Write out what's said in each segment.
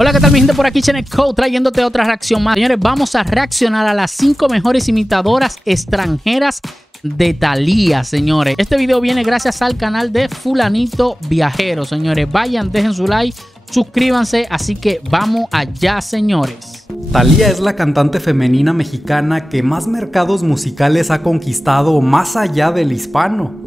Hola, ¿qué tal mi gente? Por aquí Channel Code trayéndote otra reacción más. Señores, vamos a reaccionar a las 5 mejores imitadoras extranjeras de Thalía, señores. Este video viene gracias al canal de Fulanito Viajero, señores. Vayan, dejen su like, suscríbanse. Así que vamos allá, señores. Thalía es la cantante femenina mexicana que más mercados musicales ha conquistado más allá del hispano.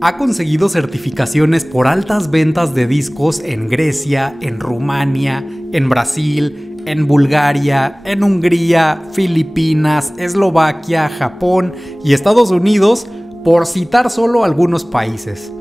Ha conseguido certificaciones por altas ventas de discos en Grecia, en Rumania, en Brasil, en Bulgaria, en Hungría, Filipinas, Eslovaquia, Japón y Estados Unidos, por citar solo algunos países.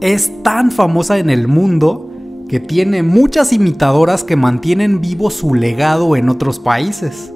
Es tan famosa en el mundo que tiene muchas imitadoras que mantienen vivo su legado en otros países.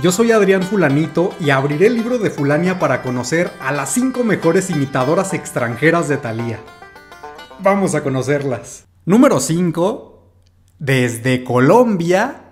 Yo soy Adrián Fulanito y abriré el libro de Fulania para conocer a las 5 mejores imitadoras extranjeras de Thalía. Vamos a conocerlas. Número 5. Desde Colombia,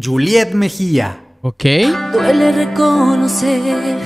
Juliet Mejía. Ok. Duele reconocer,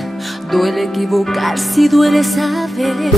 duele equivocarse y duele saber.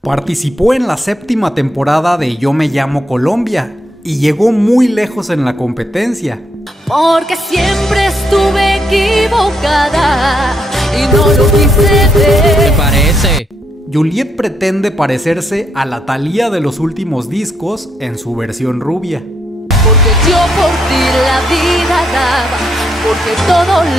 Participó en la séptima temporada de Yo me llamo Colombia y llegó muy lejos en la competencia. Porque siempre estuve equivocada y no lo quise ver. ¿Te parece? Juliet pretende parecerse a la Thalía de los últimos discos en su versión rubia. Porque yo por ti la vida daba, porque todo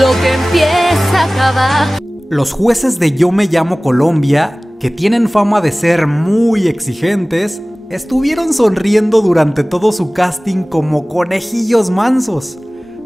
lo que empieza acaba. Los jueces de Yo me llamo Colombia, que tienen fama de ser muy exigentes, estuvieron sonriendo durante todo su casting como conejillos mansos,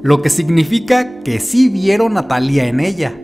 lo que significa que sí vieron a Thalía en ella.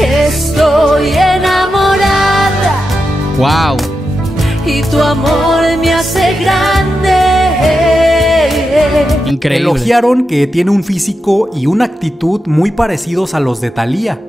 Estoy enamorada Wow. y tu amor me hace grande. Increíble. Elogiaron que tiene un físico y una actitud muy parecidos a los de Thalía.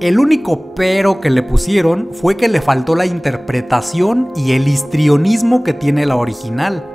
El único pero que le pusieron fue que le faltó la interpretación y el histrionismo que tiene la original.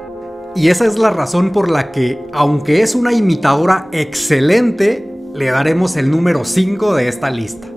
Y esa es la razón por la que, aunque es una imitadora excelente, le daremos el número 5 de esta lista.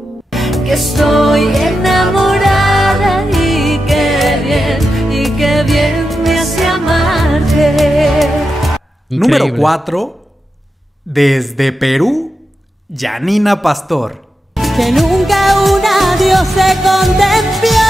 Que estoy enamorada y qué bien, y qué bien me hace amarte. Número Increíble. 4. Desde Perú, Janina Pastor. Que nunca un adiós se contempló.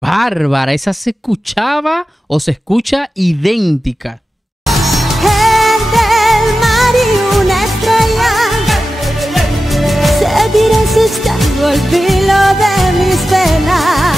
Bárbara, esa se escuchaba o se escucha idéntica. Gente del mar y una estrella. Seguiré estando al filo de mis penas.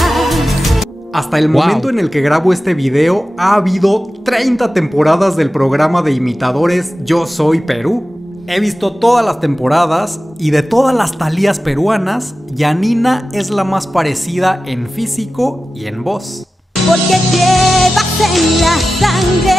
Hasta el Wow. momento en el que grabo este video ha habido 30 temporadas del programa de imitadores Yo Soy Perú. He visto todas las temporadas y de todas las talías peruanas, Yanina es la más parecida en físico y en voz. Porque llevas en la sangre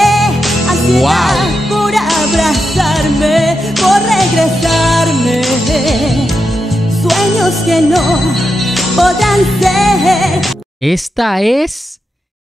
ansiedad por abrazarme, por regresarme. Sueños que no podrán ser. Esta es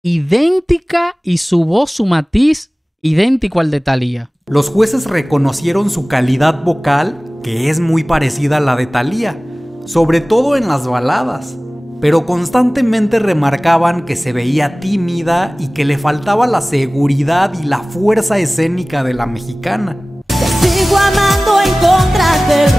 idéntica y su voz, su matiz, idéntico al de Thalía. Los jueces reconocieron su calidad vocal, que es muy parecida a la de Thalía, sobre todo en las baladas, pero constantemente remarcaban que se veía tímida y que le faltaba la seguridad y la fuerza escénica de la mexicana. Te sigo amando en contra del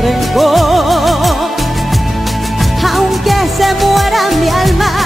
rencor. Aunque se muera mi alma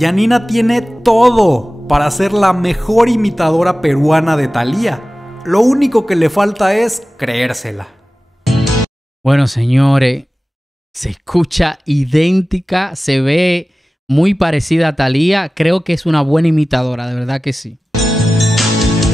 Yanina tiene todo para ser la mejor imitadora peruana de Thalía. Lo único que le falta es creérsela. Bueno, señores, se escucha idéntica, se ve muy parecida a Thalía. Creo que es una buena imitadora, de verdad que sí.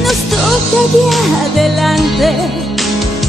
Nos toca de adelante.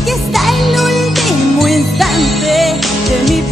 Y está el último instante de mi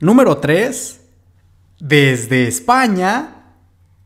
Número 3. Desde España,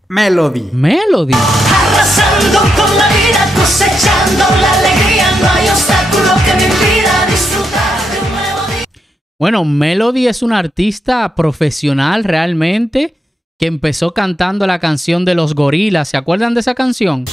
Melody. Melody. Arrasando con la vida, cosechando la alegría. No hay obstáculo que me impida disfrutar de un nuevo Bueno, Melody es una artista profesional realmente que empezó cantando la canción de los gorilas. ¿Se acuerdan de esa canción?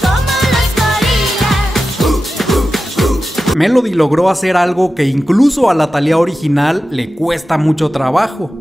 Melody logró hacer algo que incluso a la Thalía original le cuesta mucho trabajo.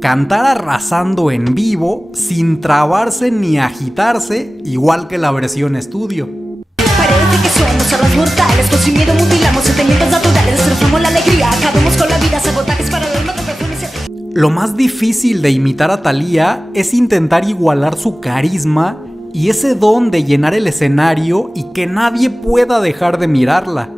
Cantar arrasando en vivo sin trabarse ni agitarse, igual que la versión estudio. Parece que somos arras mortales, con sin miedo mutilamos sentimientos naturales, destrozamos la alegría, acabamos con la vida, sabotajes para el alma, perfumes y- Lo más difícil de imitar a Thalía es intentar igualar su carisma y ese don de llenar el escenario y que nadie pueda dejar de mirarla.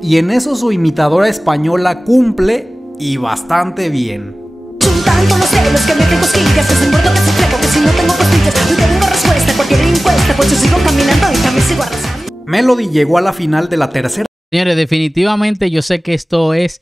Y en eso su imitadora española cumple y bastante bien. Son tantos los celos que me den cosquillas, es un muerto que se trepo, que si no tengo pastillas, hoy tengo respuesta a cualquier encuesta, pues yo sigo caminando y también sigo arrasando. Melody llegó a la final de la tercera Señores, definitivamente yo sé que esto es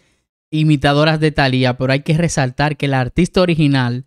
imitadoras de Thalía, pero hay que resaltar que la artista original,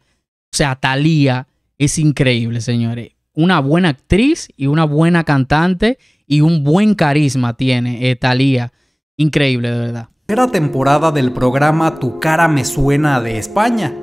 o sea, Thalía, es increíble, señores. Una buena actriz y una buena cantante y un buen carisma tiene eh, Thalía. Increíble, de verdad. temporada del programa Tu cara me suena de España.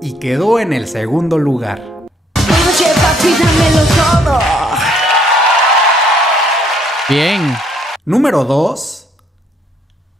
Y quedó en el segundo lugar. Oye, papi, dámelo todo. Bien. Número 2.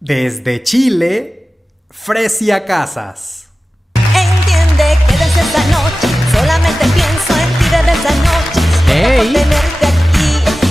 Desde Chile, Fresia Casas. Entiende que desde esa noche solamente pienso en ti desde esa noche. Ey. Por tenerte aquí,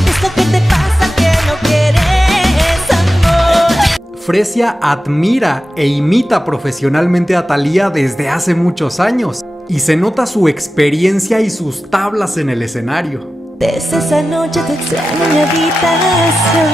es lo que te pasa que no quieres amor. Fresia admira e imita profesionalmente a Thalía desde hace muchos años. Y se nota su experiencia y sus tablas en el escenario. Desde esa noche te extraño en mi habitación.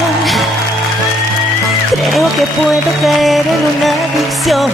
Creo que puedo caer en una adicción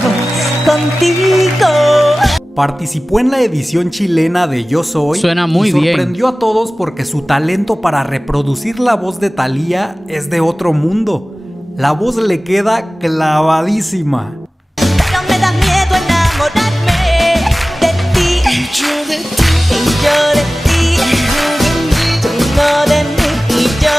contigo. Participó en la edición chilena de Yo Soy Suena muy y bien. sorprendió a todos porque su talento para reproducir la voz de Thalía es de otro mundo. La voz le queda clavadísima. Pero me da miedo enamorarme de ti. Y yo de ti. Y yo de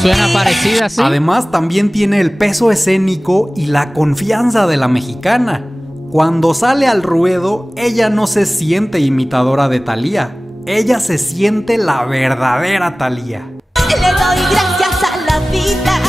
Suena parecida, así. Además, también tiene el peso escénico y la confianza de la mexicana. Cuando sale al ruedo, ella no se siente imitadora de Thalía. Ella se siente la verdadera Thalía. Le doy gracias a la vida.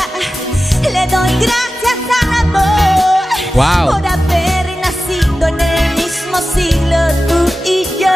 Le doy gracias al amor. Wow. Por haber nacido en el mismo siglo tú y yo.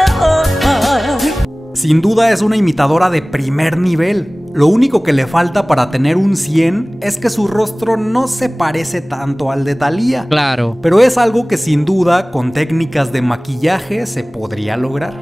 Sin duda es una imitadora de primer nivel. Lo único que le falta para tener un 100 es que su rostro no se parece tanto al de Thalía. Claro. Pero es algo que sin duda con técnicas de maquillaje se podría lograr.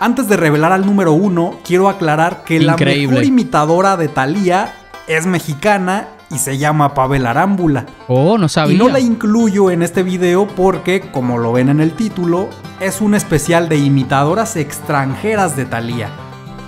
Antes de revelar al número uno, quiero aclarar que la mejor imitadora de Thalía es mexicana y se llama Pavel Arámbula. Oh, no sabía. Y no la incluyo en este video porque, como lo ven en el título, es un especial de imitadoras extranjeras de Thalía.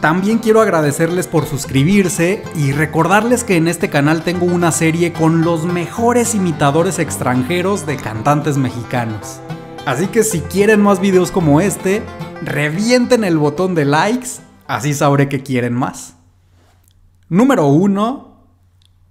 También quiero agradecerles por suscribirse y recordarles que en este canal tengo una serie con los mejores imitadores extranjeros de cantantes mexicanos. Así que si quieren más videos como este, revienten el botón de likes, así sabré que quieren más. Número 1.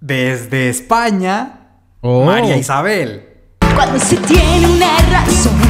Desde España, Oh. María Isabel. Cuando se tiene una razón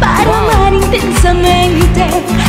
para amar intensamente,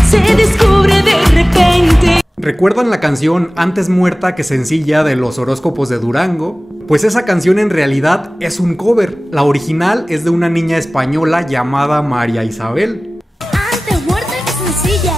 se descubre de repente. ¿Recuerdan la canción Antes muerta que sencilla de los horóscopos de Durango? Pues esa canción en realidad es un cover. La original es de una niña española llamada María Isabel. Antes muerta que sencilla.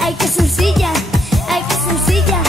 Ay, qué sencilla. Ay, qué sencilla.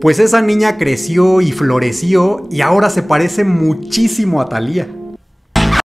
Pues esa niña creció y floreció y ahora se parece muchísimo a Thalía.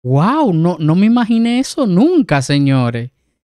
Wow, no, no me imaginé eso nunca, señores.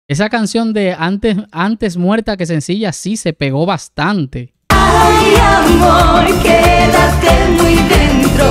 Esa canción de antes, antes muerta que sencilla sí se pegó bastante. Ay, amor, quédate muy dentro.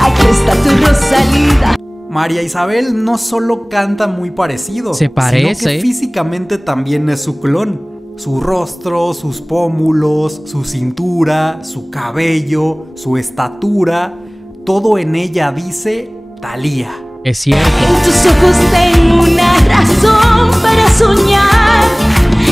Aquí está tu Rosalida. María Isabel no solo canta muy parecido, Se parece. sino que físicamente también es su clon. Su rostro, sus pómulos, su cintura, su cabello, su estatura, todo en ella dice Thalía. Es cierto. En tus ojos tengo una razón para soñar.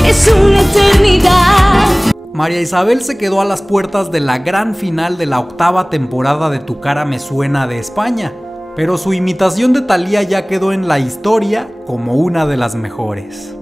es una eternidad. María Isabel se quedó a las puertas de la gran final de la octava temporada de Tu cara me suena de España, pero su imitación de Thalía ya quedó en la historia como una de las mejores.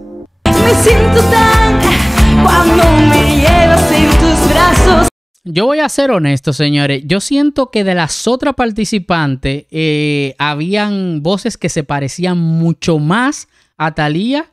Me siento tan cuando me Yo voy a ser honesto, señores. Yo siento que de las otras participantes eh, habían voces que se parecían mucho más a Thalía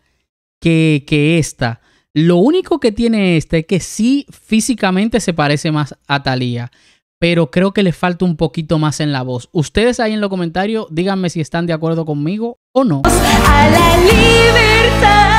que, que esta. Lo único que tiene este es que sí físicamente se parece más a Thalía, pero creo que le falta un poquito más en la voz. Ustedes ahí en los comentarios díganme si están de acuerdo conmigo o no. a la libertad.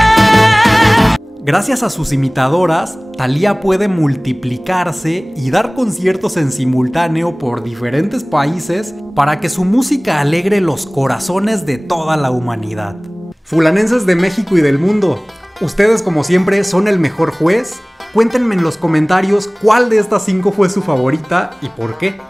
Gracias a sus imitadoras, Thalía puede multiplicarse y dar conciertos en simultáneo por diferentes países para que su música alegre los corazones de toda la humanidad. Fulanenses de México y del mundo, ustedes como siempre son el mejor juez. Cuéntenme en los comentarios cuál de estas cinco fue su favorita y por qué.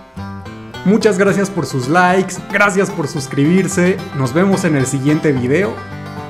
Muchas gracias por sus likes, gracias por suscribirse, nos vemos en el siguiente video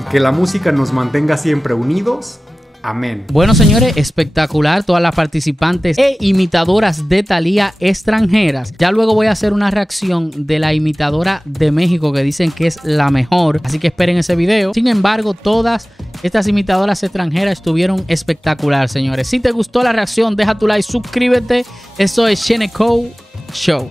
y que la música nos mantenga siempre unidos. Amén. Bueno, señores, espectacular todas las participantes e imitadoras de Thalía extranjeras. Ya luego voy a hacer una reacción de la imitadora de México que dicen que es la mejor, así que esperen ese video. Sin embargo, todas estas imitadoras extranjeras estuvieron espectacular, señores. Si te gustó la reacción, deja tu like, suscríbete. Eso es Sheneco Show.